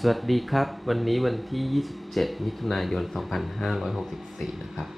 สวัสดีครับ วันนี้วันที่ 27 มิถุนายน 2564 นะครับ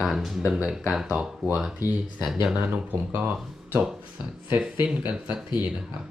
การดำเนินการต่อครัวที่แสนยาวนานของผมก็จบเสร็จสิ้นกันสักทีนะครับ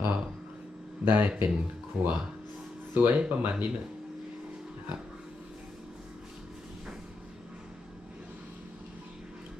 ก็ได้เป็นครัวสวยประมาณนี้เลยนะครับ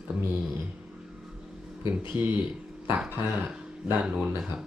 ก็มีพื้นที่ตากผ้าด้านนู้นนะครับ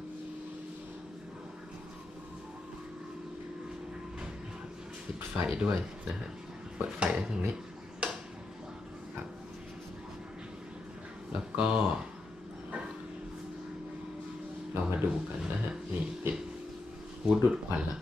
ปิด ไฟด้วยนะฮะ เปิดไฟได้ตรงนี้ครับ แล้วก็ เรามาดูกันนะฮะ นี่ติดฮูดดูดควันละ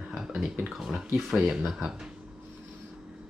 นะครับ อันนี้เป็นของ Lucky Frame นะครับ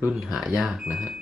รุ่นหายากนะฮะ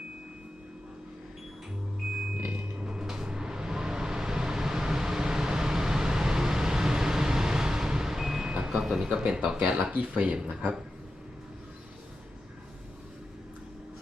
แล้วก็ตัวนี้ก็เป็นเตาแก๊ส Lucky Frame นะครับ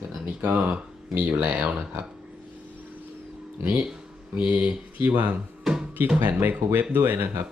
ส่วนอันนี้ก็มีอยู่แล้วนะครับ นี้มีที่วางที่แขวนไมโครเวฟด้วยนะครับ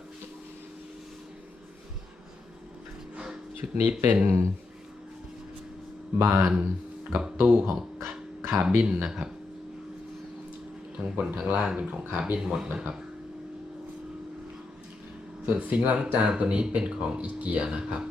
ชุดนี้เป็นบานกับตู้ของคาคาบินนะครับ ทั้งบนทั้งล่างเป็นของคาบินหมดนะครับ ส่วนซิงค์ล้างจานตัวนี้เป็นของอีเกียนะครับ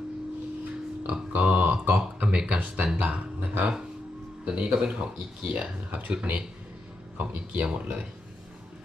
แล้วก็ก๊อกอเมริกันสแตนดาร์ดนะครับ ตัวนี้ก็เป็นของอีเกียนะครับ ชุดนี้ของอีเกียหมดเลย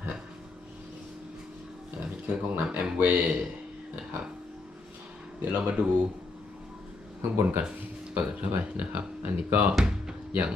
ฮะมีเครื่องกรองน้ำแอมเวย์นะครับ เดี๋ยวเรามาดูข้างบนกันเปิดเข้าไปนะครับ อันนี้ก็ยัง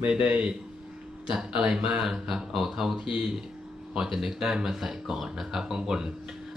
ไม่ได้จัดอะไรมากนะครับ เอาเท่าที่พอจะนึกได้มาใส่ก่อนนะครับข้างบน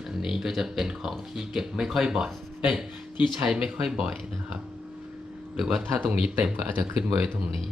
อันนี้ก็จะเป็นของที่เก็บไม่ค่อยบ่อย เอ้ยที่ใช้ไม่ค่อยบ่อยนะครับ หรือว่าถ้าตรงนี้เต็มก็อาจจะขึ้นไว้ตรงนี้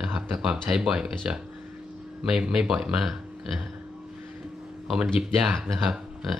นะครับ แต่ความใช้บ่อยก็จะไม่ไม่บ่อยมากนะเพราะมันหยิบยากนะครับอ่า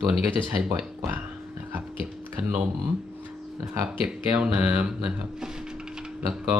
ตัวนี้ก็จะใช้บ่อยกว่านะครับ เก็บขนมนะครับ เก็บแก้วน้ำนะครับ แล้วก็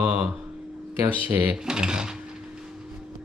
แก้วเชคนะครับ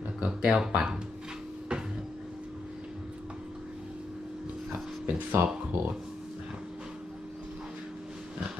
แล้วก็แก้วปั่นนะครับ เป็นซอฟต์โค้ด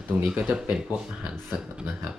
ตรงนี้ก็จะเป็นพวกอาหารเสริมนะครับ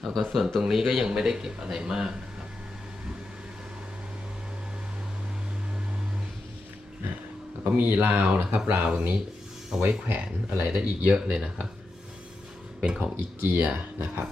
แล้วก็ส่วนตรงนี้ก็ยังไม่ได้เก็บอะไรมากนะครับแล้วก็มีราวนะครับราวตรงนี้เอาไว้แขวนอะไรได้อีกเยอะเลยนะครับ เป็นของอีเกียนะครับ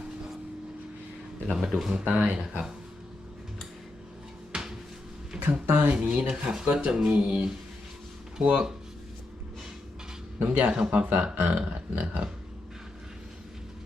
เดี๋ยวเรามาดูข้างใต้นะครับ ข้างใต้นี้นะครับก็จะมีพวกน้ำยาทำความสะอาด นะครับ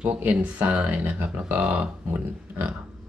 พวกเอนไซม์นะครับ แล้วก็หมุน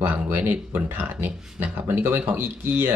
วางไว้ในบนถาดนี้นะครับ อันนี้ก็เป็นของอีเกีย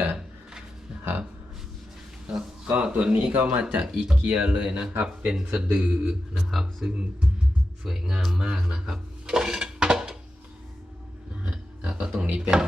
นะครับ แล้วก็ตัวนี้ก็มาจากอีเกียเลยนะครับ เป็นสะดือนะครับ ซึ่งสวยงามมากนะครับนะฮะแล้วก็ตรงนี้เป็น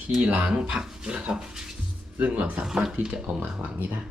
ที่ล้างผักนะครับ ซึ่งเราสามารถที่จะเอามาวางนี้ได้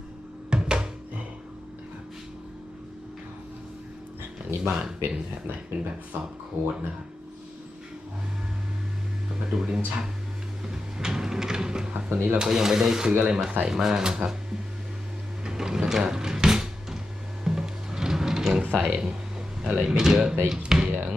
นนี้บานเป็นแบบไหน เป็นแบบซอฟต์โค้ดนะครับก็มาดูลิ้นชักครับตัวนี้เราก็ยังไม่ได้ซื้ออะไรมาใส่มากนะครับก็จะยังใส่อะไรไม่เยอะใส่เขียง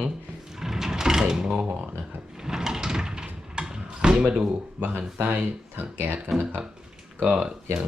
ใส่หม้อนะครับอันนี้มาดูบานใต้ถังแก๊สกันนะครับ ก็ยัง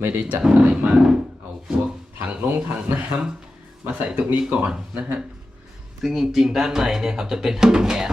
ไม่ได้จัดอะไรมาก เอาพวกถังน้องถังน้ำ มาใส่ตรงนี้ก่อนนะฮะ ซึ่งจริง ๆ ด้านในเนี่ยครับจะเป็นถังแก๊ส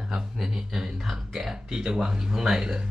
นะครับเนี่ยนี่จะเป็นถังแก๊สที่จะวางอยู่ข้างในเลย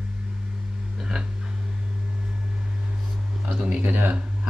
นะฮะเอาตรงนี้ก็จะท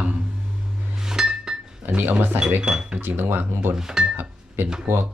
ำอันนี้เอามาใส่ไว้ก่อนจริงๆต้องวางข้างบนนะครับ เป็นพวก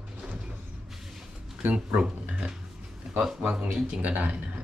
เครื่องปรุงนะฮะแต่ก็วางตรงนี้จริงๆก็ได้นะฮะ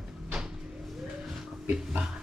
ปิดบาน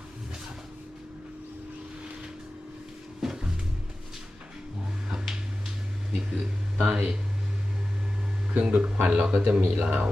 นี่คือใต้เครื่องดูดควันเราก็จะมีราว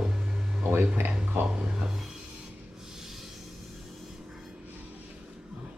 เอาไว้แขวนของนะครับ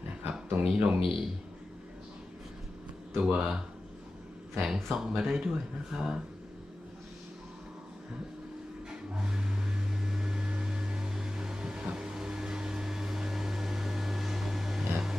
นะครับ ตรงนี้เรามี ตัวแสงส่องมาได้ด้วยนะครับ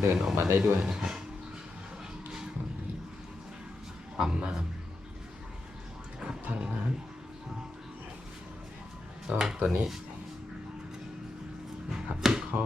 เดินออกมาได้ด้วยนะครับ ปั๊มน้ำครับ ทางน้ำก็ตัวนี้นะครับที่ครอ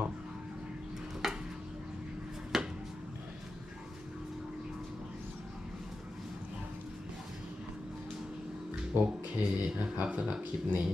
โอเคนะครับสำหรับคลิปนี้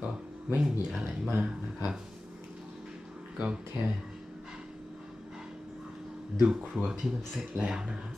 ก็ไม่มีอะไรมากนะครับ ก็แค่ ดูครัวที่มันเสร็จแล้วนะครับ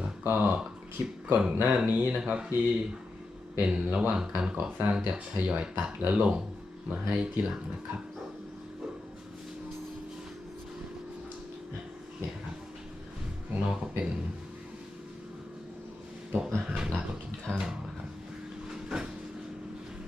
แล้วก็คลิปก่อนหน้านี้นะครับที่เป็นระหว่างการก่อสร้างจะทยอยตัดแล้วลงมาให้ที่หลังนะครับเนี่ยครับข้างนอกก็เป็นโต๊ะอาหารร้านเรากินข้าวนะครับ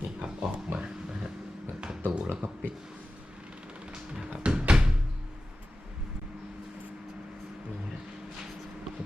นี่ครับออกมา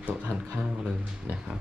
โต๊ะทานข้าวเลยนะครับ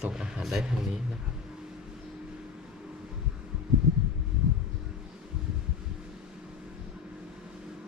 ส่งอาหารได้ทางนี้นะครับ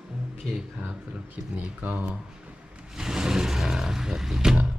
โอเคครับสำหรับคลิปนี้ก็สวัสดีครับสวัสดีครับ